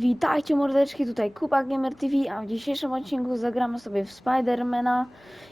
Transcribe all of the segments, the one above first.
Witajcie mordeczki, tutaj Kuba Gamer TV, a w dzisiejszym odcinku zagramy sobie w Spidermana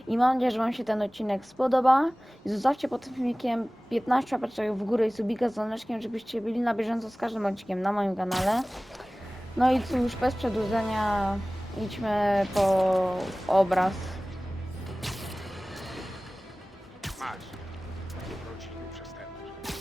i mam nadzieję, że wam się ten odcinek spodoba zostawcie pod tym filmikiem 15 łapeczek w górę i subika z dzwoneczkiem, żebyście byli na bieżąco z każdym odcinkiem na moim kanale. No i cóż, bez przedłużenia idźmy po obraz. Masz rodziny przestępcze.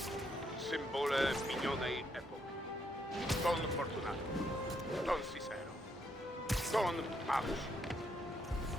Symbole minionej epoki. Don Fortunato. Don Cicero. Don Marsz.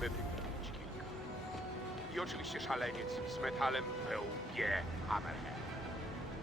Wypytać kilka. I oczywiście szaleniec z metalem łbie Hammerhead.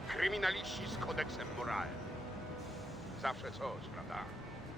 Kryminaliści z kodeksem moralnym. Zawsze coś, prawda?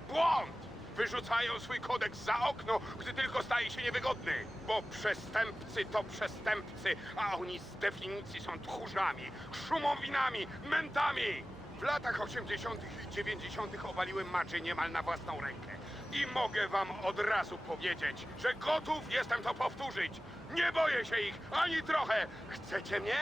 Błąd! Wyrzucają swój kodeks za okno, gdy tylko staje się niewygodny. Bo przestępcy to przestępcy, a oni z definicji są tchórzami, szumowinami, mentami. W latach 80. i 90. obaliłem maczy niemal na własną rękę. I mogę wam od razu powiedzieć, że gotów jestem to powtórzyć. Nie boję się ich ani trochę. Chcecie mnie?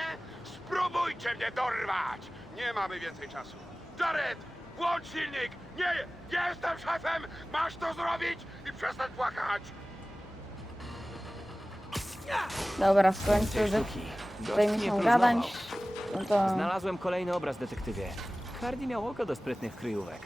Spróbujcie mnie dorwać. Nie mamy więcej czasu. Jared, włącz silnik! Nie, jestem szefem! Masz to zrobić i przestań płakać! Dobra, w końcu, że tutaj mi są gadać, no to... Znalazłem kolejny obraz, detektywie. Hardy miał oko do sprytnych kryjówek.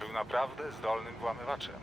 Był naprawdę zdolnym włamywaczem.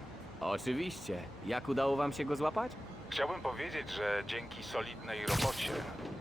Oczywiście. Jak udało wam się go złapać? Chciałbym powiedzieć, że dzięki solidnej robocie,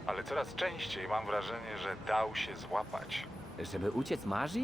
ale coraz częściej mam wrażenie, że dał się złapać. Żeby uciec Marzy?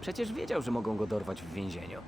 Przecież wiedział, że mogą go dorwać w więzieniu.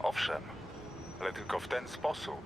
Owszem, ale tylko w ten sposób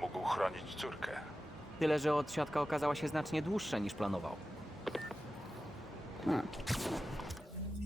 mógł chronić córkę. Tyle, że odsiadka okazała się znacznie dłuższa niż planował.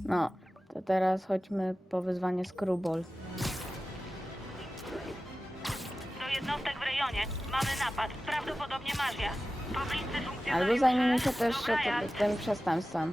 No, to teraz chodźmy po wyzwanie Screwball. Do jednostek w rejonie. Mamy napad. Prawdopodobnie magia. Pobliscy funkcjonariusze... Albo zajmiemy się też tym, tym przestępstwem.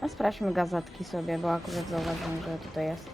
A sprawdźmy gazetki sobie, bo akurat zauważyłem, że tutaj jest.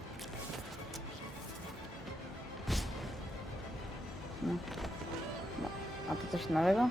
No. no. A to coś nowego?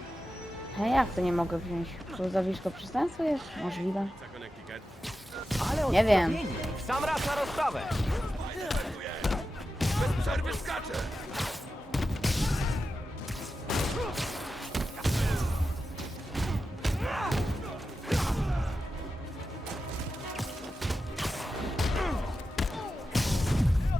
Hej, jak to nie mogę wziąć? Śluzowisko przestępstwo jest? Możliwe. Ale Nie wiem. odstawieni. W sam raz na rozprawę!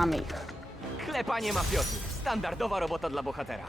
Mamy ich. Klepanie mafiotów. Standardowa robota dla bohatera.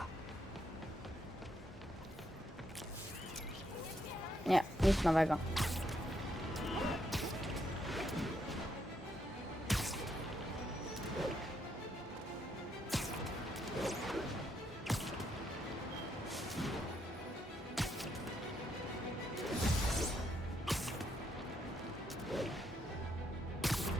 Nie, nic nowego.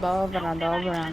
Dobra, dobra.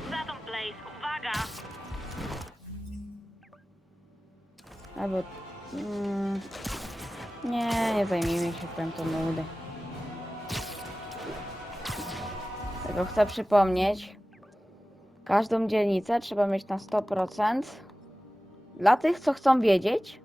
Albo... Mm, nie, nie zajmijmy się tym, to nudy. Tylko chcę przypomnieć, każdą dzielnicę trzeba mieć na 100%. Dla tych, co chcą wiedzieć,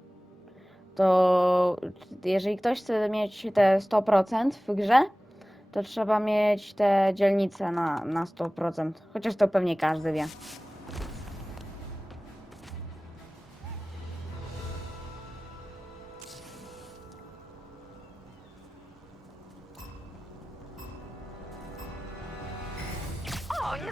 to jeżeli ktoś chce mieć te 100% w grze, to trzeba mieć te dzielnice na, na 100%. Chociaż to pewnie każdy wie.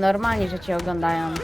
Przybyli. I nienormalnie, że cię oglądają.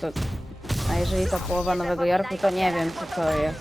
To... A jeżeli to połowa Nowego Jorku, to nie wiem, co to jest.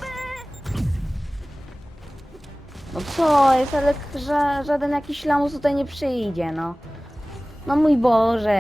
No co jest, ale ża żaden jakiś lamus tutaj nie przyjdzie, no. No mój Boże.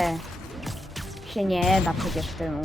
Się nie da przecież w tym...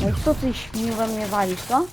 No i co ty śmił we mnie walisz, co?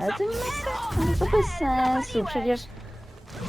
Ale to nie ma sensu, to bez sensu, przecież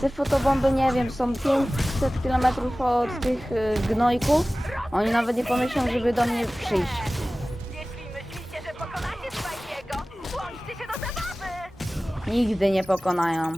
Te fotobomby, nie wiem, są 500 km od tych y, gnojków. Oni nawet nie pomyślą, żeby do mnie przyjść. Jeśli myślicie, że pokonacie Spajkiego, włączcie się do zabawy! Nigdy nie pokonają.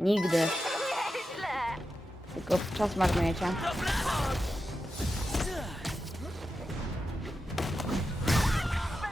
Nigdy. Nieźle! Tylko czas marnujecie.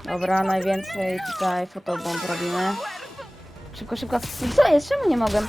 Dobra, najwięcej tutaj fotobomb robimy. Szybko, szybko. Co jest? Czemu nie mogę?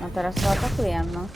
No teraz to atakuję, no.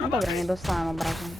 No dobra, nie dostałem obrażeń.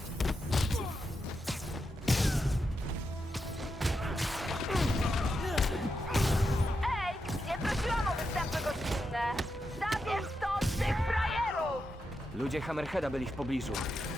Ludzie Hammerheada byli w pobliżu.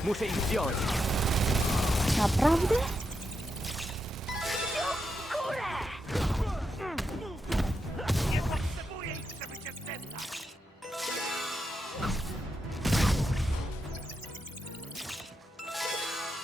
Muszę ich zdjąć. Naprawdę?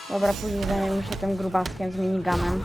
Dobra, później zajmiemy się tym grubaskiem z miniganem.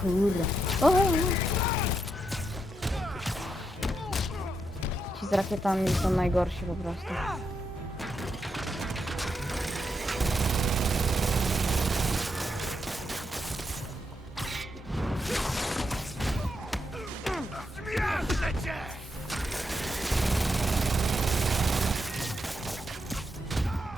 Kurde. Rakietami są najgorsi po prostu.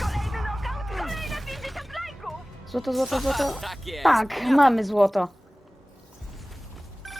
Kolejny knockout, kolejne 50 lajków! Złoto, złoto, złoto. Tak, mamy złoto.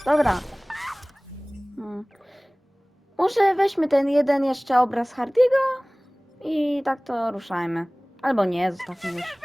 Dobra. Weźmy ten jeden jeszcze obraz Hardiego i tak to ruszajmy. Albo nie, zostawmy już.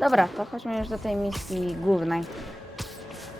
Dobra, to chodźmy już do tej misji głównej.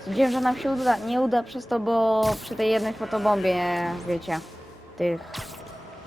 Sądziłem, że nam się uda, nie uda przez to, bo przy tej jednej fotobombie, wiecie, tych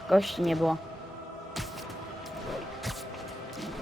gości nie było.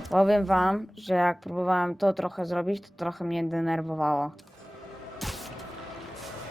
Powiem wam, że jak próbowałem to trochę zrobić, to trochę mnie denerwowało.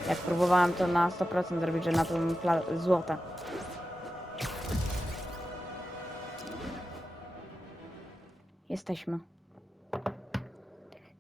Jak próbowałem to na 100% zrobić, że na pla- złota. Jesteśmy.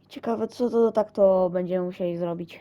Ciekawe, co to tak to będziemy musieli zrobić.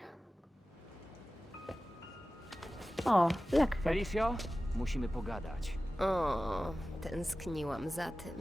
O, lekko. Felicio, musimy pogadać. O, tęskniłam za tym.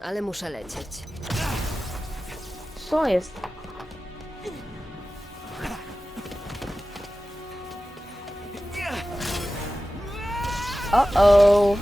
Ale muszę lecieć. Co jest? O-o.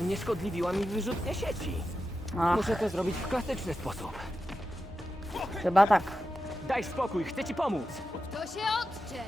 Unieszkodliwiła mi wyrzutnia sieci. Ach, Muszę to zrobić w klasyczny sposób. chyba tak. Daj spokój, chcę ci pomóc. To się odczep!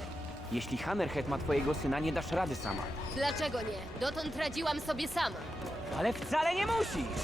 Jeśli Hammerhead ma twojego syna, nie dasz rady sama. Dlaczego nie? Dotąd radziłam sobie sama. Ale wcale nie musisz.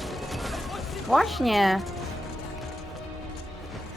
Właśnie.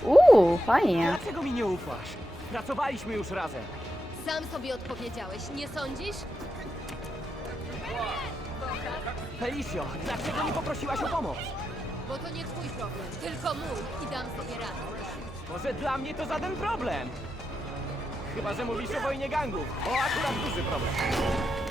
Uuu, fajnie. Dlaczego mi nie ufasz? Pracowaliśmy już razem. Sam sobie odpowiedziałeś, nie sądzisz? Felicio, dlaczego nie poprosiłaś o pomoc? Bo to nie twój problem, tylko mój i dam sobie radę. Może dla mnie to żaden problem. Chyba, że mówisz o wojnie gangów. O, akurat duży problem.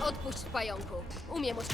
Odpuść pająku. Umiem oś...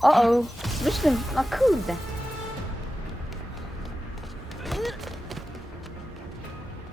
O-o. Wyszły, no kurde.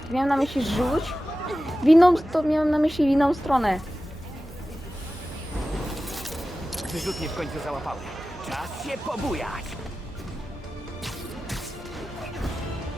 Miałem na myśli rzuć. W inną, to miałem na myśli w inną stronę. Wyrzutnie w końcu załapały. Czas się pobujać.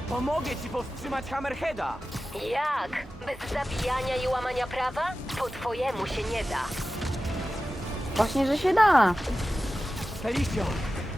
Pomogę ci powstrzymać Hammerheada. Jak? Bez zabijania i łamania prawa? Po twojemu się nie da. Właśnie, że się da. Felicio,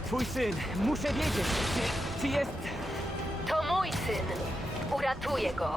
twój syn, muszę wiedzieć, czy, czy jest... To mój syn. Uratuję go.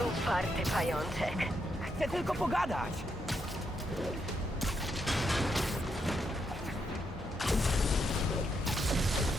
Uparty pajączek. Chcę tylko pogadać.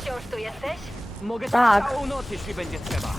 Wciąż tu jesteś? Mogę Tak. całą noc, jeśli będzie trzeba.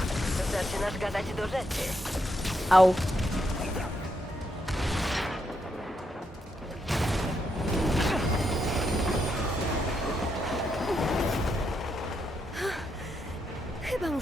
Zaczynasz gadać do rzeczy. Au.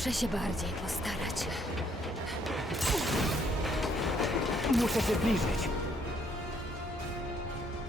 Muszę się bardziej postarać. Muszę się zbliżyć.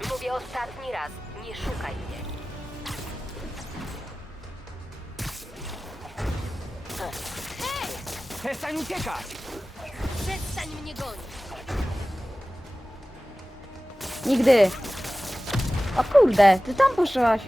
Mówię ostatni raz. Nie szukaj mnie. Przestań uciekać! Przestań mnie gonić! Nigdy! O kurde, ty tam poszłaś.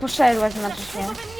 Poszedłaś, znaczy się. Dlaczego we mnie strzelasz?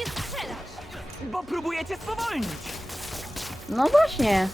Bo próbujecie spowolnić! No właśnie.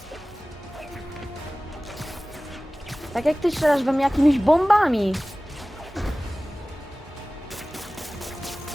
Tak jak ty strzelasz we mnie jakimiś bombami.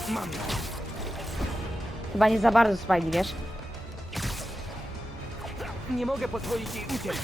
Mam ją. Chyba nie za bardzo Spidey, wiesz? Nie mogę pozwolić jej uciec.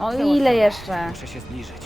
O ile jeszcze? Muszę się zbliżyć.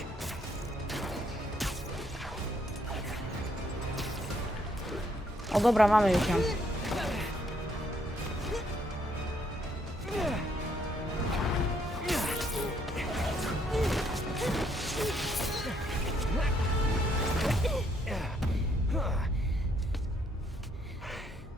O dobra, mamy już ją.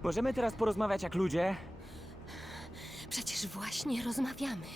Możemy teraz porozmawiać jak ludzie? Przecież właśnie rozmawiamy.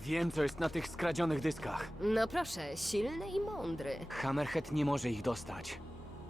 Wiem, co jest na tych skradzionych dyskach. No proszę, silny i mądry. Hammerhead nie może ich dostać.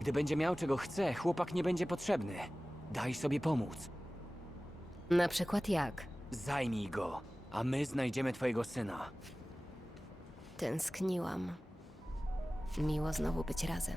Gdy będzie miał czego chce, chłopak nie będzie potrzebny. Daj sobie pomóc. Na przykład jak? Zajmij go, a my znajdziemy twojego syna. Tęskniłam. Miło znowu być razem.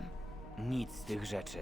Nic z tych rzeczy.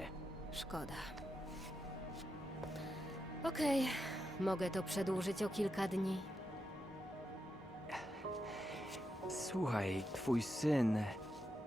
Szkoda. Okej, mogę to przedłużyć o kilka dni. Słuchaj, twój syn.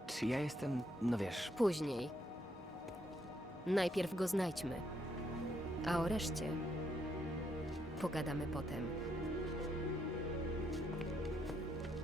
Czy ja jestem. No wiesz. Później. Najpierw go znajdźmy. A o reszcie pogadamy potem.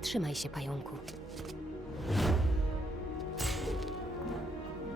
Trzymaj się, pająku.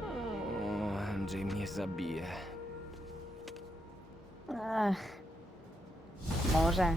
O, MJ mnie zabije. Ech. Może.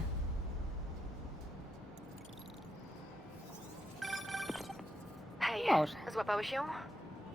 Hej, Może. złapałeś ją?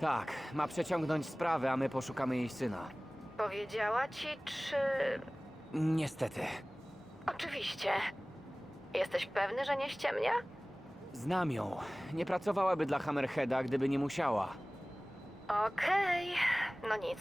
Tak, ma przeciągnąć sprawę, a my poszukamy jej syna. Powiedziała ci, czy... Niestety. Oczywiście. Jesteś pewny, że nie ściemnia? Znam ją. Nie pracowałaby dla Hammerheada, gdyby nie musiała. Okej, no nic.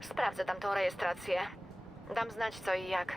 Sprawdzę tamtą rejestrację. Dam znać co i jak.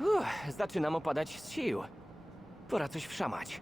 Uff, zaczynam opadać z sił. Pora coś wszamać.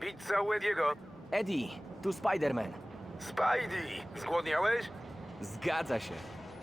Pizza u Ediego. Eddie, tu Spider-Man. Spidey! Zgłodniałeś? Zgadza się.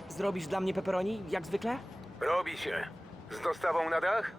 Zrobisz dla mnie pepperoni, jak zwykle? Robi się. Z dostawą na dach?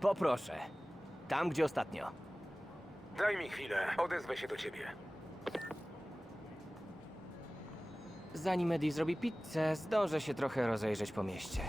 Poproszę. Tam, gdzie ostatnio. Daj mi chwilę, odezwę się do ciebie. Zanim Eddie zrobi pizzę, zdążę się trochę rozejrzeć po mieście.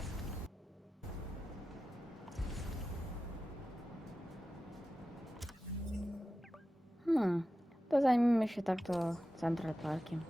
Zajmijmy się tak to Central Parkiem.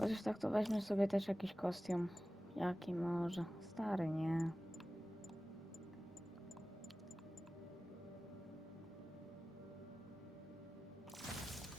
Chociaż tak to weźmy sobie też jakiś kostium. Jaki może? Stary, nie.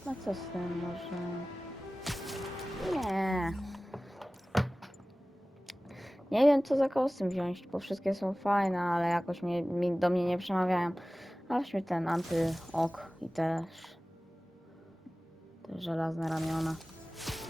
No co z tym może? Nie. Nie wiem co za kostium wziąć, bo wszystkie są fajne, ale jakoś mnie, mi, do mnie nie przemawiają. A weźmy ten anty-ok i też te żelazne ramiona.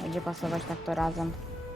Będzie pasować tak to razem.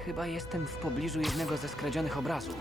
Chyba jestem w pobliżu jednego ze skradzionych obrazów.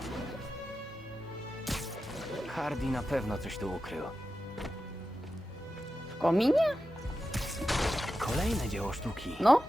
Hardy na pewno coś tu ukrył. W kominie? Kolejne dzieło sztuki. No.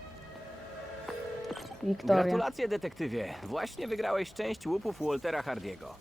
Wiktoria. Gratulacje, detektywie. Właśnie wygrałeś część łupów Waltera Hardiego.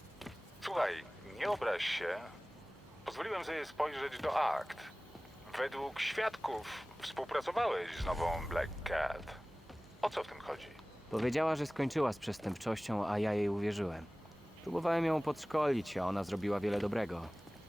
Słuchaj, nie obraź się. Pozwoliłem sobie spojrzeć do akt. Według świadków współpracowałeś z nową Black Cat. O co w tym chodzi? Powiedziała, że skończyła z przestępczością, a ja jej uwierzyłem. Próbowałem ją podszkolić, a ona zrobiła wiele dobrego.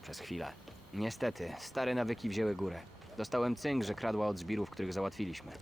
Przez chwilę. Niestety, stare nawyki wzięły górę. Dostałem cynk, że kradła od zbirów, których załatwiliśmy.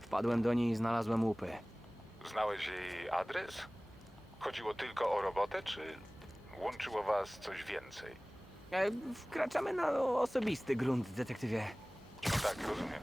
Wpadłem do niej i znalazłem łupy. Znałeś jej adres? Chodziło tylko o robotę, czy łączyło was coś więcej? E, wkraczamy na osobisty grunt, detektywie. No tak, rozumiem.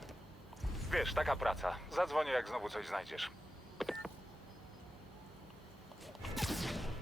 Wiesz, taka praca. Zadzwonię, jak znowu coś znajdziesz.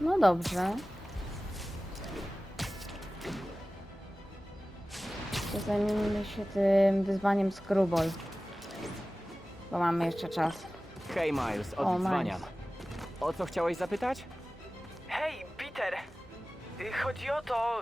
No dobrze. To Zajmijmy się tym wyzwaniem Screwball. Bo mamy jeszcze czas. Hej, Miles, O, odzwaniam. O co chciałeś zapytać? Hej, Peter! Y, Chodzi o to,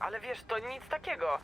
ale wiesz, to nic takiego.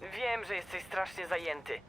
Wiem, że jesteś strasznie zajęty.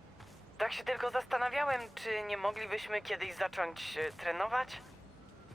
Tak się tylko zastanawiałem, czy nie moglibyśmy kiedyś zacząć e, trenować?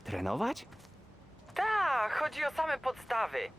Trenować? Tak, chodzi o same podstawy. Y,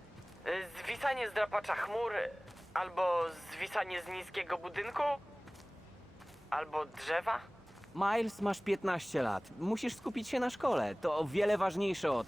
Zwisanie z drapacza chmur, albo zwisanie z niskiego budynku, albo drzewa. Miles, masz 15 lat. Musisz skupić się na szkole. To o wiele ważniejsze od...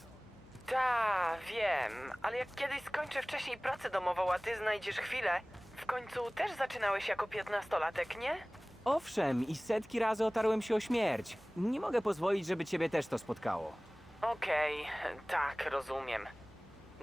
Ta, wiem, ale jak kiedyś skończę wcześniej pracę domową, a ty znajdziesz chwilę, w końcu też zaczynałeś jako piętnastolatek, nie? Owszem, i setki razy otarłem się o śmierć. Nie mogę pozwolić, żeby ciebie też to spotkało. Okej, tak, rozumiem.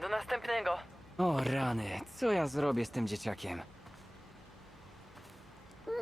Do następnego. O rany, co ja zrobię z tym dzieciakiem?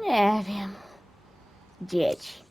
Nie wiem. Dzieci.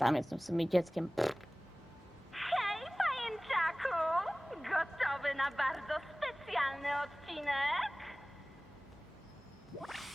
Sam jestem w sumie dzieckiem. Hej, pajęczaku! Gotowy na bardzo specjalny odcinek?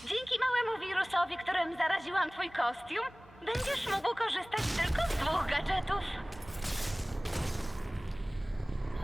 Dzięki małemu wirusowi, którym zaraziłam twój kostium, będziesz mógł korzystać tylko z dwóch gadżetów.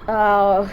Och,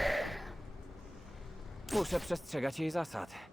Muszę przestrzegać jej zasad.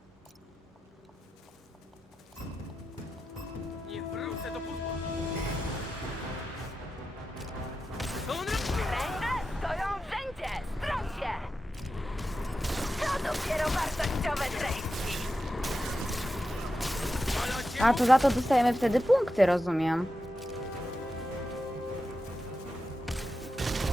A to za to dostajemy wtedy punkty, rozumiem.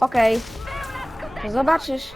Okej, to zobaczysz.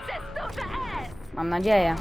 Mam nadzieję.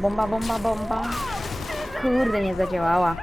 Bomba, bomba, bomba. Kurde, nie zadziałała.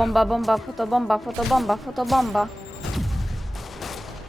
Bomba! Bomba, bomba, fotobomba, fotobomba, fotobomba.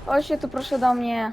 Chodźcie tu proszę do mnie.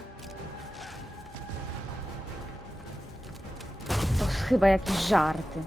To chyba jakieś żarty.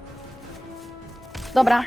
Dobra!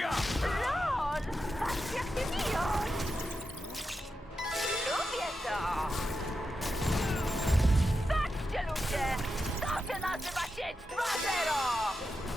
Patrzcie ludzie! To się nazywa sieć 2.0!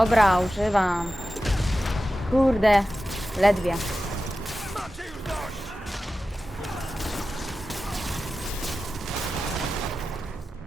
Dobra, używam. Kurde, ledwie.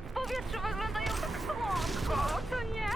W powietrzu wyglądają tak słodko, co nie?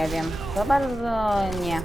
Nie wiem, to bardzo nie.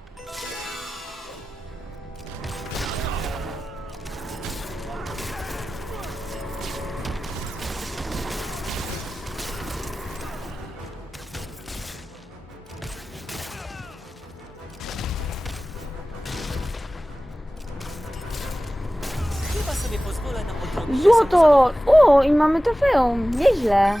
Złoto! O, i mamy trofeum. Nieźle.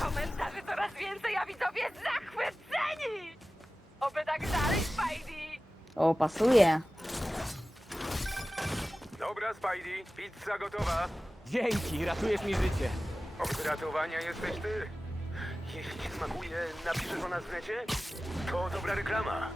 Komentarzy coraz więcej, a widzowie zachwyceni! Oby tak dalej, Spidey! O, pasuje. Dobra, Spidey, pizza gotowa. Dzięki, ratujesz mi życie. Od ratowania jesteś ty. Jeśli ci smakuje, napiszesz o nas w necie? To dobra reklama.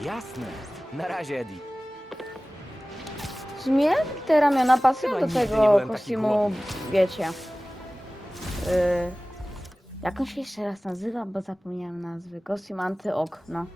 Jasne. Na razie, Eddie. Sumie te ramiona pasują do tego kostiumu, wiecie. Yy, jak on się jeszcze raz nazywa, bo zapomniałem nazwy. Kostium antyok, no.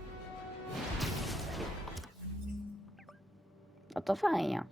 No to fajnie.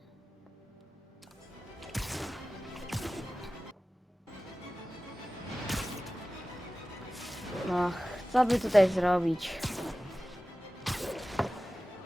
No, co by tutaj zrobić?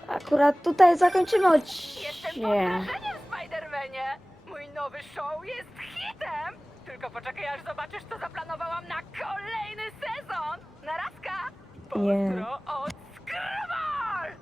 Akurat tutaj zakończymy Jestem odcinek. wrażeniem, Spidermanie! Mój nowy show jest hitem! Tylko poczekaj, aż zobaczysz, co zaplanowałam na kolejny sezon! Narazka! Nie. Pozdro od Skrobal!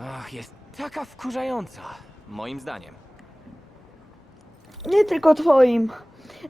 Ach, jest taka wkurzająca. Moim zdaniem. Nie tylko twoim.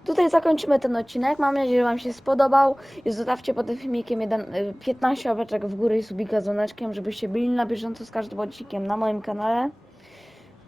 Tutaj zakończymy ten odcinek. Mam nadzieję, że Wam się spodobał. I zostawcie pod tym filmikiem jeden, y, 15 łapeczek w górę i subika z dzwoneczkiem, żebyście byli na bieżąco z każdym odcinkiem na moim kanale.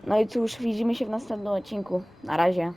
No i cóż, widzimy się w następnym odcinku. Na razie.